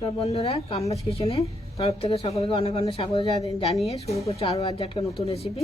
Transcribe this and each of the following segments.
নমস্কার বন্ধুরা কাম্বাজ কিচেনে তরফ থেকে সকলকে অনেক অনেক স্বাগত জানিয়ে শুরু করছি আরও আজ একটা নতুন রেসিপি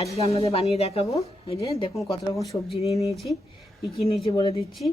আজকে আপনাদের বানিয়ে দেখাবো। এই যে দেখুন কত রকম সবজি নিয়ে নিয়েছি, কী কী নিয়েছি বলে দিচ্ছি।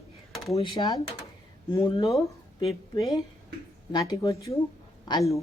পুঁই শাক, মূলো, পেঁপে গাঁটি কচু আলু।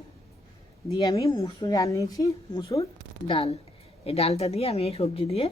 দিয়ে আমি মুসুর ডাল নিয়েছি, মুসুর ডাল। এই ডালটা দিয়ে আমি এই সবজি দিয়ে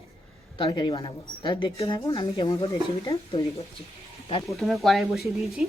তরকারি বানাবো। তাহলে দেখতে থাকুন আমি কেমন করে রেসিপিটা তৈরি করছি। তার প্রথমে কড়াই বসিয়ে দিয়েছি।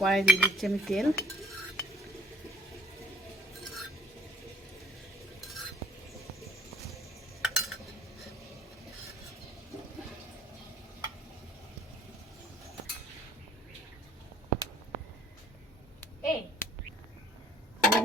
কড়াই দিয়ে দিচ্ছি আমি তেল।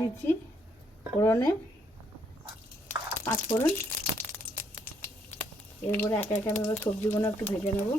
দিচ্ছি ফোড়নে পাঁচ ফোড়ন এরপরে একে একে আমি এবার সবজিগুলো একটু ভেজে নেব।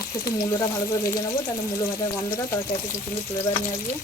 আজকে একটু মূলোটা ভালো করে ভেজে নেব, তাহলে মূলো ভাজার গন্ধটা তরকারিতে খুব সুন্দর ফ্লেভার নিয়ে আসবে।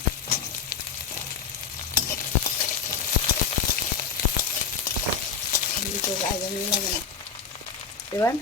এবার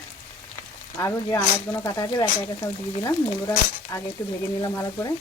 আরও যে আনাজগুলো কাটা আছে একে একে সব দিয়ে দিলাম। মূলোটা আগে একটু ভেজে নিলাম ভালো করে।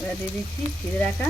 এবার দিয়ে দিচ্ছি ছিঁড়ে রাখা,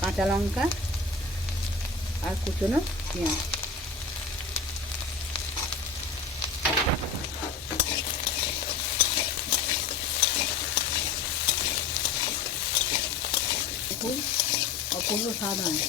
কাঁচা লঙ্কা আর কুচনো পেঁয়াজ। খুব অপূর্ব স্বাদ হয়।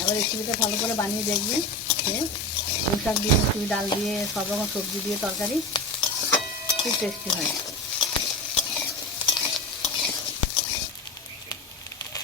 এবার রেসিপিটা ভালো করে বানিয়ে যে পুঁই শাক দিয়ে মুসুরি ডাল দিয়ে, সব রকম সবজি দিয়ে তরকারি খুব টেস্টি হয়।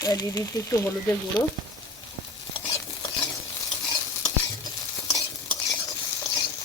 এবার দিয়ে দিচ্ছি একটু হলুদের গুঁড়ো।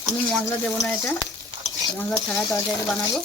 কোনো মশলা দেবো না এটা। মশলা ছাড়া তরকারি বানাবো।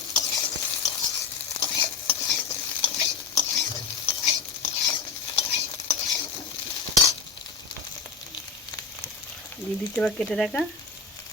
দিয়ে দিচ্ছি কেটে রাখা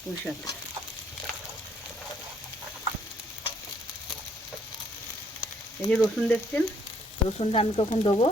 পুঁই এই যে রসুন দেখছেন? রসুনটা আমি কখন দেবো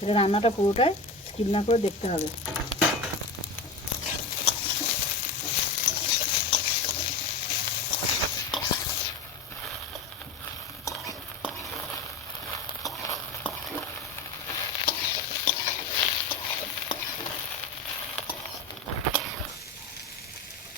সেটা রান্নাটা পুরোটাই স্কিপ না করে দেখতে হবে।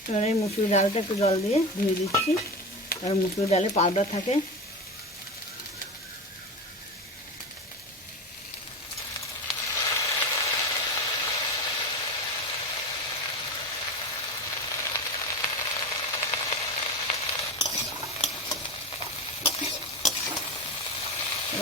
এবার এই মুসুর ডালটা একটু জল দিয়ে ধুয়ে দিচ্ছি। কারণ মুসুর ডালে পাউডার থাকে।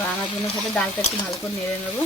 এবার আনাজগুলোর সাথে ডালটা একটু ভালো করে নেড়ে নেব।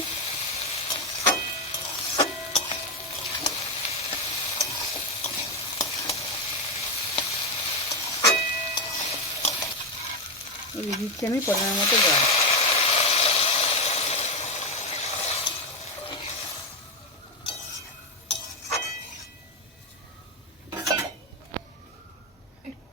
দিচ্ছি আমি পরিমাণ মতো জল।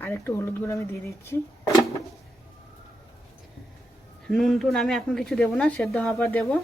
আর একটু হলুদ গুঁড়ো আমি দিয়ে দিচ্ছি। নুন টুন আমি এখন কিছু দেবো না, সেদ্ধ হওয়ার পর দেবো।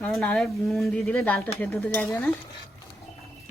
কারণ আর নুন দিয়ে দিলে ডালটা সেদ্ধ হতে যাবে না।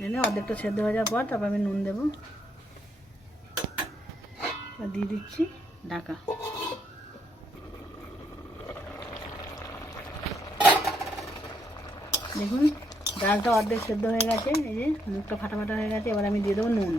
এনে অর্ধেকটা সেদ্ধ হয়ে যাওয়ার পর তারপর আমি নুন দেবো। দিয়ে দিচ্ছি ঢাকা। দেখুন, ডালটা অর্ধেক সেদ্ধ হয়ে গেছে, এই যে মুখটা ফাটা ফাটা হয়ে গেছে, এবার আমি দিয়ে দেবো নুন।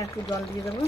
আর একটু জল দিয়ে দেবো।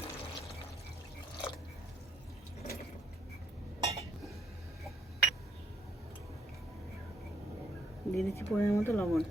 দিয়ে দিচ্ছি পরিমাণ মতো লবণ।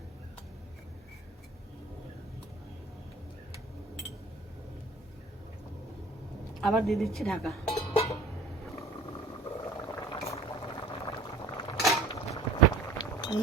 আবার দিয়ে দিচ্ছি ঢাকা।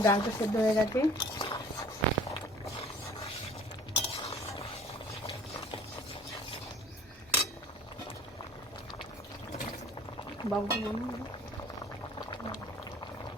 ডালটা সেদ্ধ হয়ে গেছে।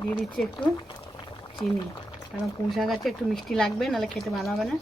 দিয়ে দিচ্ছি একটু চিনি। কারণ পুঁই শাক আছে একটু মিষ্টি লাগবে, নাহলে খেতে ভালো হবে না।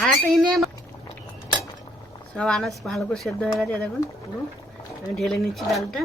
আর একটা ইনে সব আনাজ ভালো করে সেদ্ধ হয়ে গেছে, দেখুন পুরো। আমি ঢেলে নিচ্ছি ডালটা।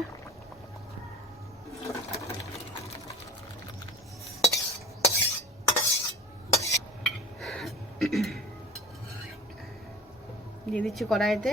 দিয়ে দিচ্ছি কড়াইতে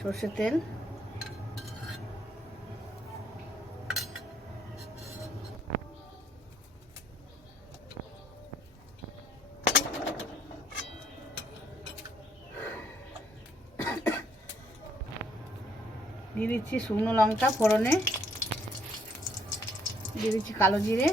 সর্ষের তেল। দিয়ে দিচ্ছি শুকনো লঙ্কা ফোড়নে। দিয়ে দিচ্ছি কালো জিরে।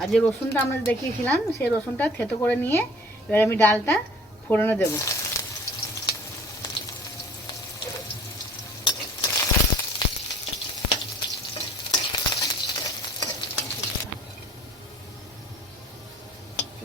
আর যে রসুনটা আমরা দেখিয়েছিলাম, সেই রসুনটা থেতো করে নিয়ে এবার আমি ডালটা ফোড়নে দেব।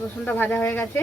রসুনটা ভাজা হয়ে গেছে।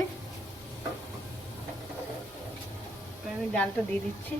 আমি ডালটা দিয়ে দিচ্ছি।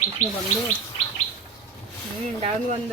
কৃষ্ণ বন্ধ হুম দারুণ গন্ধ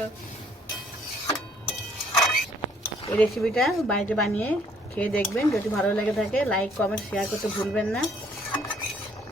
এই রেসিপিটা বাড়িতে বানিয়ে খেয়ে দেখবেন। যদি ভালো লেগে থাকে লাইক কমেন্ট শেয়ার করতে ভুলবেন না।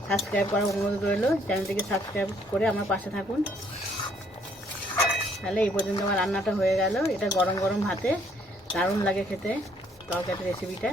সাবস্ক্রাইব করার অনুরোধ রইল। চ্যানেলটিকে সাবস্ক্রাইব করে আমার পাশে থাকুন। তাহলে এই পর্যন্ত আমার রান্নাটা হয়ে গেল। এটা গরম গরম ভাতে। দারুণ লাগে খেতে তরকারি রেসিপিটা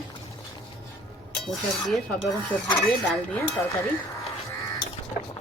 পোশাক দিয়ে, সব রকম সবজি দিয়ে, ডাল দিয়ে, তরকারি।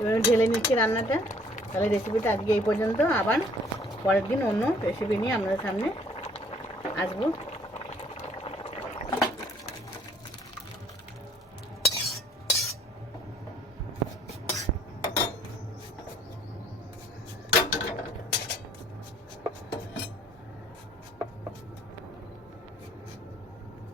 এবার ঢেলে নিচ্ছি রান্নাটা। তাহলে রেসিপিটা আজকে এই পর্যন্ত। আবার পরের দিন অন্য রেসিপি নিয়ে আপনাদের সামনে আসব।